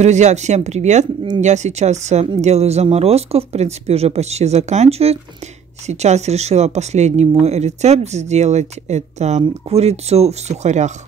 Друзья, всем привет! Я сейчас э, делаю заморозку, в принципе уже почти заканчиваю. Сейчас решила последний мой рецепт сделать. Это курицу в сухарях.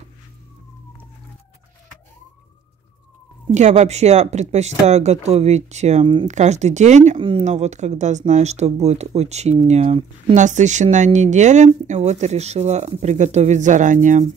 Я вообще предпочитаю готовить э, каждый день, но вот когда знаю, что будет очень э, насыщенная неделя, вот решила приготовить заранее.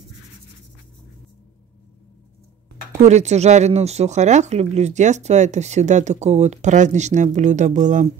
Курицу жареную в сухарях люблю с детства. Это всегда такое вот праздничное блюдо было.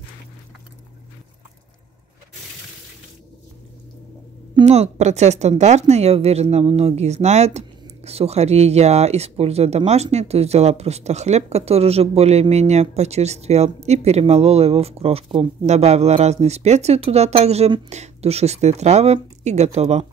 Ну, процесс стандартный, я уверена, многие знают. Сухари я использую домашние, то есть взяла просто хлеб, который уже более-менее почерствел, и перемолола его в крошку. Добавила разные специи туда также, душистые травы и готово.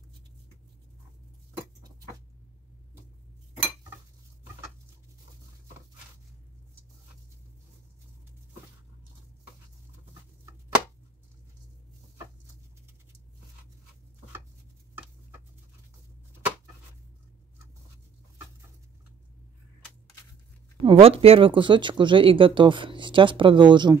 Вот первый кусочек уже и готов. Сейчас продолжу.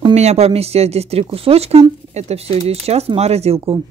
У меня поместилось здесь три кусочка. Это все идет сейчас в морозилку.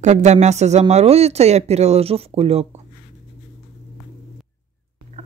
Когда мясо заморозится, я переложу в кулек.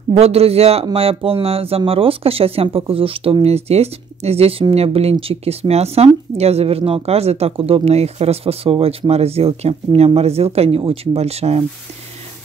Вот, друзья, моя полная заморозка. Сейчас я вам покажу, что у меня здесь. Здесь у меня блинчики с мясом. Я завернула каждый. Так удобно их расфасовывать в морозилке. У меня морозилка не очень большая.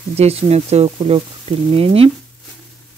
Здесь у меня целый кулек пельменей.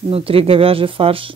Внутри говяжий фарш.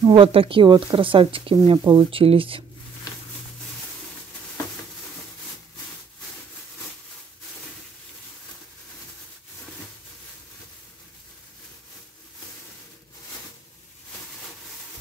Вот такие вот красавчики у меня получились.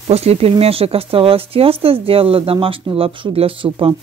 После пельмешек оставалось тесто, сделала домашнюю лапшу для супа.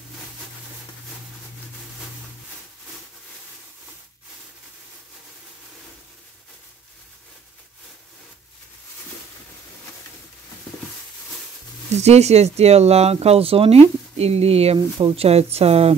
Здесь я сделала калзони или получается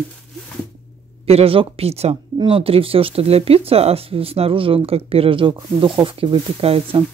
пирожок пицца. Внутри все, что для пиццы, а снаружи он как пирожок в духовке выпекается.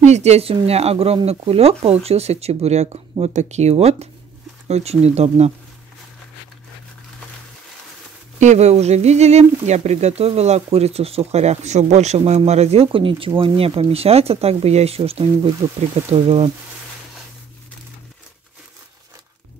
И здесь у меня огромный кулек получился чебурек. Вот такие вот. Очень удобно. И вы уже видели, я приготовила курицу в сухарях. Все больше в мою морозилку ничего не помещается, так бы я еще что-нибудь бы приготовила.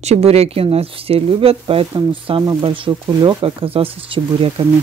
Чебуреки у нас все любят, поэтому самый большой кулек оказался с чебуреками.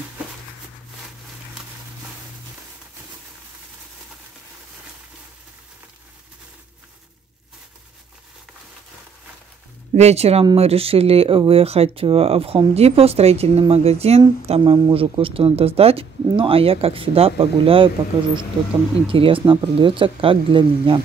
Вечером мы решили выехать в Home Depot, строительный магазин. Там моему мужу кое-что надо сдать. Ну, а я, как всегда, погуляю, покажу, что там интересно продается, как для меня.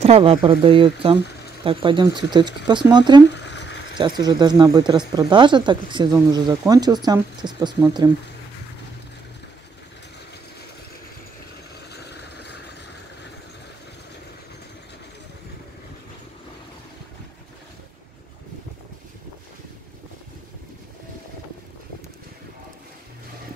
Трава продается. Так, пойдем цветочки посмотрим. Сейчас уже должна быть распродажа, так как сезон уже закончился. Сейчас посмотрим.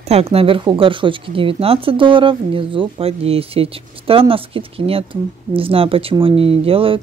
Так, наверху горшочки 19 долларов, внизу по 10. Странно, скидки нету. Не знаю, почему они не делают.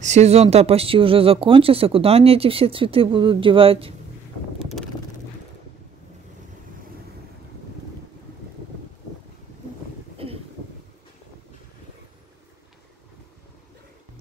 Сезон-то почти уже закончился. Куда они эти все цветы будут девать?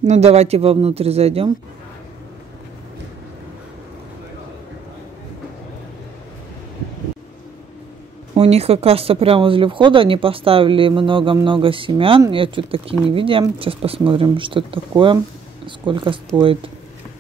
Ну, давайте вовнутрь зайдем. У них, оказывается, прямо возле входа они поставили много-много семян. Я что-то такие не видела. Сейчас посмотрим, что это такое, сколько стоит.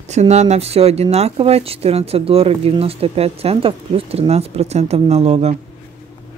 Цена на все одинаковая. 14 долларов 95 центов плюс 13% налога.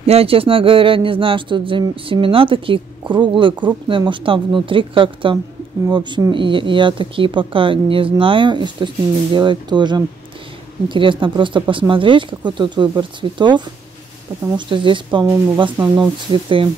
Я, честно говоря, не знаю, что это семена такие круглые, крупные. Может, там внутри как-то. В общем, я такие пока не знаю. И что с ними делать тоже. Интересно просто посмотреть, какой тут выбор цветов потому что здесь, по-моему, в основном цветы.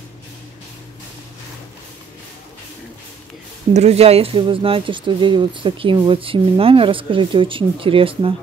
Друзья, если вы знаете, что делать вот с такими вот семенами, расскажите, очень интересно.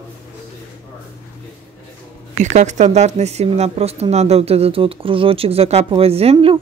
И как стандартные семена, просто надо вот этот вот кружочек закапывать в землю.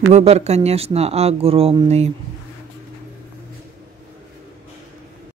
Выбор, конечно, огромный.